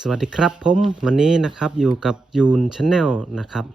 สวัสดีครับผมวันนี้นะครับอยู่กับยูนชาแนลนะครับ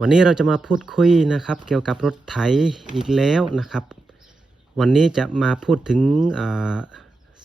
วันนี้เราจะมาพูดคุยนะครับ เกี่ยวกับรถไถอีกแล้วนะครับ วันนี้จะมาพูดถึง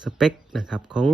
สเปคนะครับของ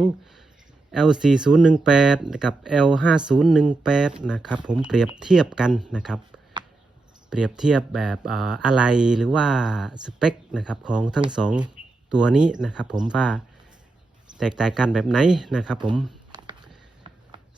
L4018 กับ L5018 นะครับผมเปรียบเทียบกันนะครับ เปรียบเทียบแบบออะไรหรือว่าสเปคนะครับของทั้งสองตัวนี้นะครับผมว่าแตกต่างกันแบบไหนนะครับผม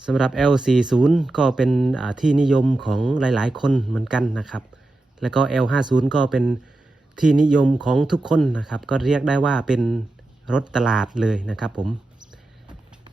สำหรับ L40 ก็เป็นที่นิยมของหลายๆ คนเหมือนกันนะครับ แล้วก็ L50 ก็เป็นที่นิยมของทุกคนนะครับ ก็เรียกได้ว่าเป็นรถตลาดเลยนะครับผม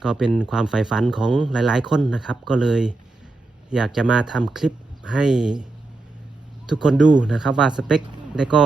ก็เป็นความใฝ่ฝันของหลายๆ คนนะครับ ก็เลยอยากจะมาทำคลิปให้ทุกคนดูนะครับว่าสเปคและก็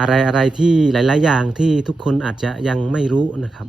อะไรอะไรที่หลาย ๆ อย่างที่ทุกคนอาจจะยังไม่รู้นะครับ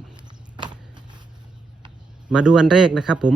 มาดูอันแรกนะครับผม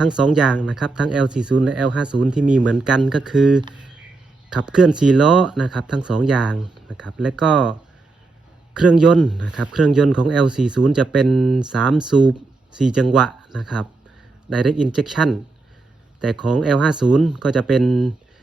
ทั้งสองอย่างนะครับ ทั้ง L40 และ L50 ที่มีเหมือนกันก็คือ ขับเคลื่อน4ล้อนะครับ ทั้งสองอย่างนะครับ และก็เครื่องยนต์นะครับ เครื่องยนต์ของ L40 จะเป็น 3 สูบ 4 จังหวะนะครับ Direct Injection แต่ของ L50 ก็จะเป็น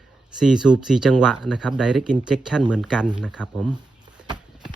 4 สูบ 4 จังหวะนะครับ Direct Injection เหมือนกันนะครับผม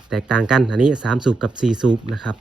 แตกต่างกันอันนี้ 3 สูบกับ 4 สูบนะครับ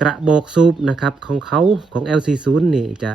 กระบอกสูบนะครับของเขาของ L40 นี่จะ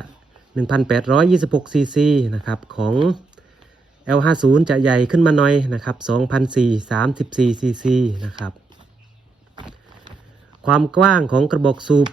1,826ซีซีนะครับของ L50 จะใหญ่ขึ้นมาหน่อยนะครับ2,434ซีซีนะครับ ความกว้างของกระบอกสูบ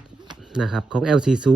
นะครับของ L40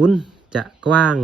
จะกว้าง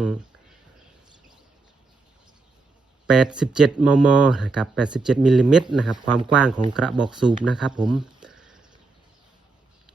87 มม นะครับ 87มิลลิเมตรนะครับ ความกว้างของกระบอกสูบนะครับผม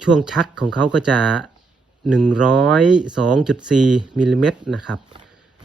ช่วงชักของเขาก็จะ 102.4มิลลิเมตรนะครับ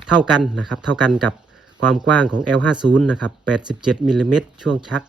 เท่ากันนะครับเท่ากันกับความกว้างของ L50 นะครับ87มิลลิเมตรช่วงชัก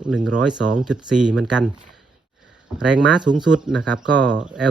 102.4เหมือนกัน แรงม้าสูงสุดนะครับก็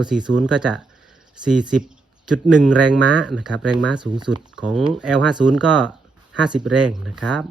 L40 ก็จะ 40.1 แรงม้านะครับแรงม้าสูงสุดของ L50 ก็ 50 แรงนะครับ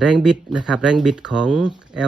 แรงบิดนะครับแรงบิดของ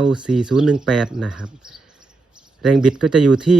L4018 นะครับ แรงบิดก็จะอยู่ที่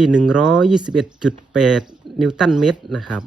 121.8 นิวตันเมตรนะครับ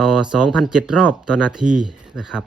ต่อ 2,007 รอบต่อนาทีนะครับ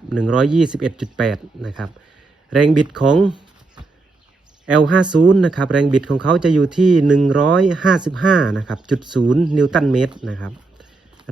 121.8 นะครับ แรงบิดของ L50 นะครับ แรงบิดของเขาจะอยู่ที่ 155 นะครับจุด0นิวตันเมตรนะครับ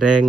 แรง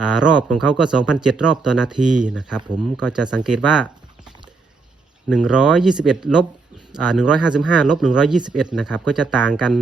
อรอบของเขาก็ 2,007 รอบต่อนาทีนะครับ ผมก็จะสังเกตว่า 121ลบอ่า155ลบ121นะครับก็จะต่างกัน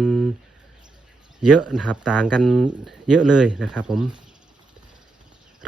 เยอะนะครับต่างกันเยอะเลยนะครับผม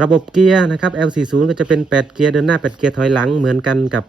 ระบบเกียร์นะครับ L40 ก็จะเป็น 8 เกียร์เดินหน้า 8 เกียร์ถอยหลังเหมือนกันกับ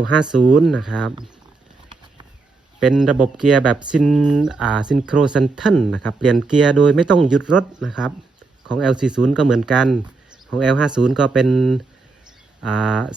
L50 นะครับเป็นระบบเกียร์แบบซินอ่าซินโครซันทันนะครับเปลี่ยนเกียร์โดยไม่ต้องหยุดรถนะครับของ L40 ก็เหมือนกันของ L50 ก็เป็น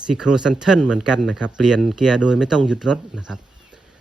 ซิโครซันเทันเหมือนกันนะครับ เปลี่ยนเกียร์โดยไม่ต้องหยุดรถนะครับ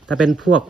ถ้าเป็นพวก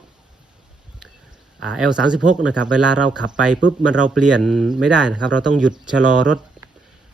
เอ่า L36 นะครับ เวลาเราขับไปปุ๊บมันเราเปลี่ยนไม่ได้นะครับ เราต้องหยุดชะลอรถ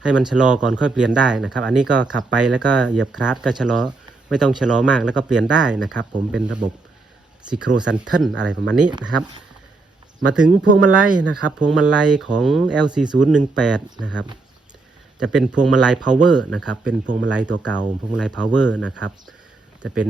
ให้มันชะลอก่อนค่อยเปลี่ยนได้นะครับ อันนี้ก็ขับไปแล้วก็เหยียบคลาสก็ชะลอไม่ต้องชะลอมากแล้วก็เปลี่ยนได้นะครับ ผมเป็นระบบซิโครซันเทันอะไรประมาณนี้นะครับ มาถึงพวงมาลัยนะครับ พวงมาลัยของ L4018 นะครับ จะเป็นพวงมาลัย power นะครับ เป็นพวงมาลัยตัวเก่า พวงมาลัย power นะครับ จะเป็น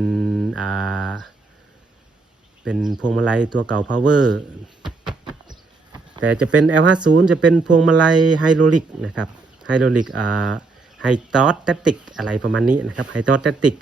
อ่าเป็นพวงมาลัยตัวเก่า power แต่จะเป็น L50 จะเป็นพวงมาลัยไฮดรอลิกนะครับ ไฮดรอลิกอ่าไฮตอสแตติกอะไรประมาณนี้นะครับ ไฮตอสแตติก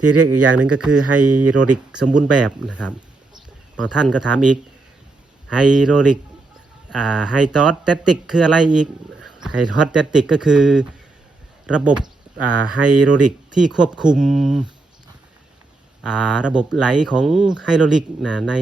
ที่เรียกอีกอย่างหนึ่งก็คือไฮดรอลิกสมบูรณ์แบบนะครับ บางท่านก็ถามอีกไฮดรอลิก ไฮตอสแตติกคืออะไรอีกไฮดรอสแตติกก็คือระบบไฮดรอลิกที่ควบคุมระบบไหลของไฮดรอลิกนะใน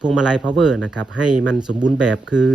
พวงมาลัยพาวเวอร์นะครับให้มันสมบูรณ์แบบคือ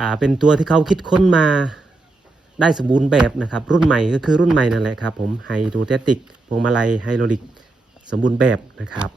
อเป็นตัวที่เขาคิดค้นมาได้สมบูรณ์แบบนะครับ รุ่นใหม่ก็คือรุ่นใหม่นั่นแหละครับผมไฮโดรแตติกพวงมาลัยไฮดรอลิกสมบูรณ์แบบนะครับ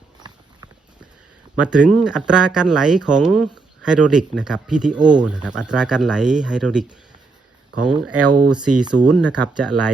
มาถึงอัตราการไหลของ ไฮดรอลิกนะครับ PTO นะครับอัตราการไหลไฮดรอลิกของ L40 นะครับจะไหล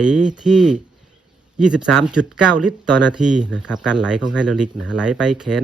ที่ 23.9 ลิตรต่อนาทีนะครับการไหลของไฮดรอลิกนะไหลไปแขน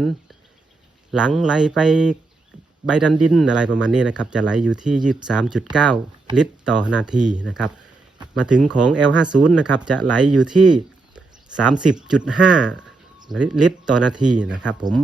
หลังไหลไปใบดันดินอะไรประมาณนี้นะครับจะไหลอยู่ที่ 23.9 ลิตรต่อนาทีนะครับมาถึงของ L50 นะครับจะไหลอยู่ที่ 30.5 ลิตรต่อนาทีนะครับผม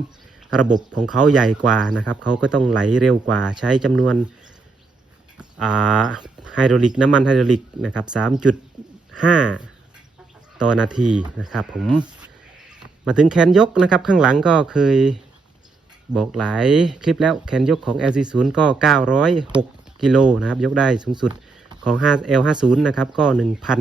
ระบบของเขาใหญ่กว่านะครับเขาก็ต้องไหลเร็วกว่าใช้จำนวนไฮดรอลิกน้ำมันไฮดรอลิกนะครับ3.5 ต่อนาทีนะครับผมมาถึงแขนยกนะครับข้างหลังก็เคยบอกหลายคลิปแล้วแขนยกของ LC0 ก็ 906 กิโลนะครับยกได้สูงสุดของ L50 นะครับก็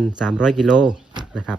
1,300 กิโลนะครับ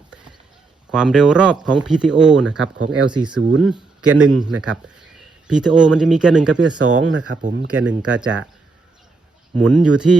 ความเร็วรอบของ PTO นะครับของ L40 เกียร์หนึ่งนะครับ PTO มันจะมีเกียร์หนึ่งกับเกียร์สองนะครับผมเกียร์หนึ่งก็จะหมุนอยู่ที่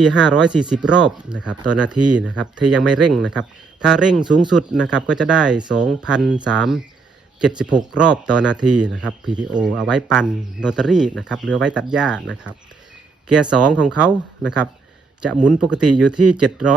540 รอบนะครับต่อนาทีนะครับถ้ายังไม่เร่งนะครับ ถ้าเร่งสูงสุดนะครับก็จะได้ 2,376 รอบต่อนาทีนะครับ PTO เอาไว้ปั่นโรตารี่นะครับหรือเอาไว้ตัดหญ้านะครับเกียร์สองของเขานะครับ จะหมุนปกติอยู่ที่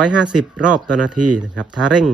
750 รอบต่อนาทีนะครับถ้าเร่ง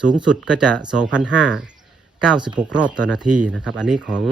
สูงสุดก็จะ 2,596 รอบต่อนาทีนะครับ อันนี้ของ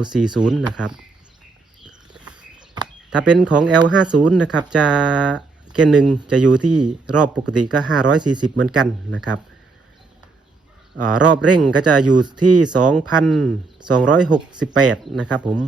L40 นะครับ ถ้าเป็นของ L50 นะครับ จะเกียร์หนึ่งจะอยู่ที่รอบปกติก็ 540 เหมือนกันนะครับอารอบเร่งก็จะอยู่ที่ 2,268 นะครับผม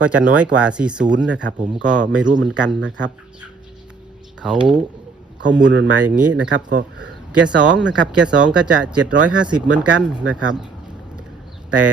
ก็จะน้อยกว่า 40 นะครับผมก็ไม่รู้เหมือนกันนะครับ เขาข้อมูลมันมาอย่างนี้นะครับก็เกียร์สองนะครับเกียร์สองก็จะ 750 เหมือนกันนะครับ แต่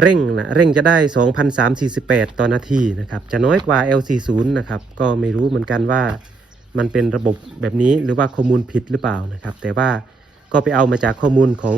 เร่งนะเร่งจะได้ 2,348 ต่อนาทีนะครับ จะน้อยกว่า L40 นะครับ ก็ไม่รู้เหมือนกันว่ามันเป็นระบบแบบนี้หรือว่าข้อมูลผิดหรือเปล่านะครับ แต่ว่าก็ไปเอามาจากข้อมูลของ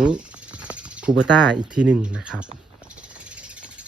คูเบต้าอีกทีหนึ่งนะครับ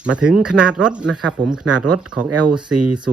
มาถึงขนาดรถนะครับผมขนาดรถของ L40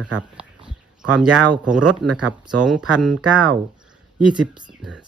นะครับ ความยาวของรถนะครับ2,920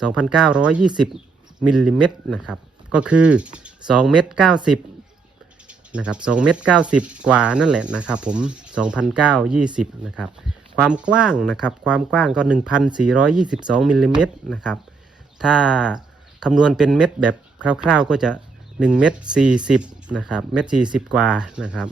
2,920มิลลิเมตรนะครับ ก็คือ2เมตร90 นะครับ2เมตร90กว่านั่นแหละนะครับผม2,920นะครับความกว้างนะครับความกว้างก็1,422มิลลิเมตรนะครับถ้าคำนวณเป็นเม็ดแบบคร่าวๆก็จะ1เมตร40นะครับเมตร40กว่านะครับ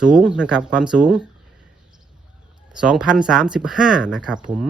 สูงนะครับความสูง2,035นะครับผม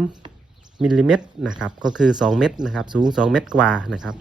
มิลลิเมตรนะครับก็คือ2เมตรนะครับสูง2เมตรกว่านะครับ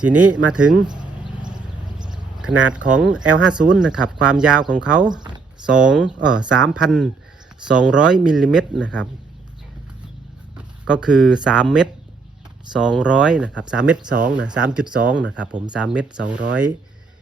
ทีนี้มาถึง ขนาดของ L50 นะครับ ความยาวของเขา2เออ3,200มิลลิเมตรนะครับ ก็คือ 3 เมตร 200 นะครับ 3 เมตร2นะ3.2 นะครับผม 3 เมตร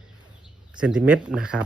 200เซนติเมตรนะครับ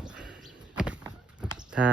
ถ้า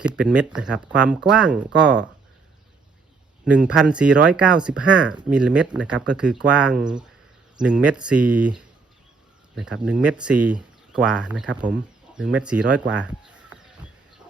คิดเป็นเม็ดนะครับ ความกว้างก็ 1,495มิลลิเมตรนะครับ ก็คือกว้าง 1 เมตร4 นะครับ1เมตร4กว่านะครับผม1เมตร400กว่า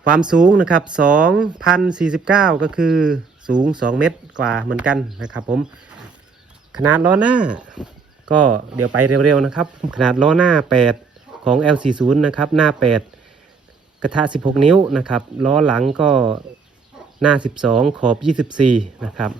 ความสูงนะครับ2,049ก็คือสูง2เมตรกว่าเหมือนกันนะครับผมขนาดล้อหน้า ก็เดี๋ยวไปเร็วๆนะครับ ขนาดล้อหน้า8ของ L40 นะครับหน้า8กระทะ16นิ้วนะครับล้อหลังก็หน้า 12 ขอบ 24 นะครับ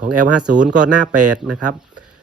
ของ L50 ก็หน้า 8 นะครับ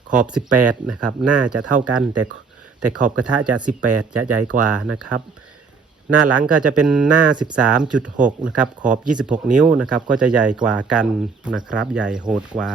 ขอบ 18 นะครับ หน้าจะเท่ากันแต่ แต่ขอบกระทะจะ 18 จะใหญ่กว่านะครับ หน้าหลังก็จะเป็นหน้า 13.6 นะครับ ขอบ 26 นิ้วนะครับ ก็จะใหญ่กว่ากันนะครับ ใหญ่โหดกว่า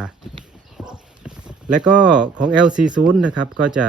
แล้วก็ของ L40 นะครับ ก็จะ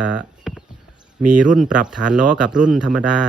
มีรุ่นปรับฐานล้อกับรุ่นธรรมดา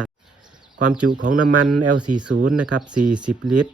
ความจุของน้ำมัน L40 นะครับ 40 ลิตร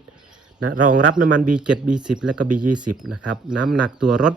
นะรองรับน้ำมัน B7 B10 และก็ B20 นะครับ น้ำหนักตัวรถ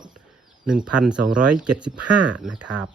1,275 นะครับ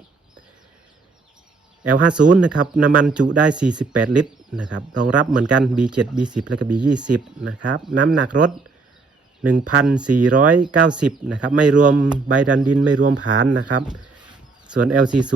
L50 นะครับน้ำมันจุได้ 48 ลิตรนะครับรองรับเหมือนกัน B7 B10 และก็ B20 นะครับน้ำหนักรถ 1,490นะครับไม่รวมใบดันดินไม่รวมผานนะครับส่วน L40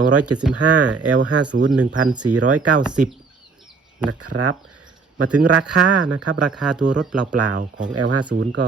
1,275 L50 1,490นะครับมาถึงราคานะครับราคาตัวรถเปล่าๆของ L50 ก็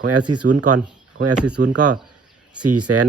ของ L40 ก่อนของ L40 ก็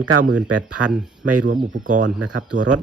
498,000 ไม่รวมอุปกรณ์นะครับ ตัวรถ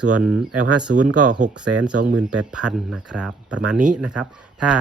ส่วน L50 ก็ 628,000นะครับ ประมาณนี้นะครับ ถ้า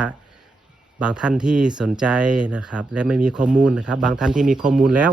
บางท่านที่สนใจนะครับ และไม่มีข้อมูลนะครับ บางท่านที่มีข้อมูลแล้ว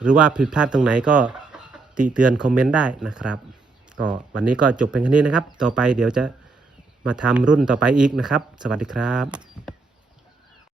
หรือว่าผิดพลาดตรงไหนก็ติเตือนคอมเมนต์ได้นะครับ ก็วันนี้ก็จบเป็นแค่นี้นะครับ ต่อไปเดี๋ยวจะมาทำรุ่นต่อไปอีกนะครับ สวัสดีครับ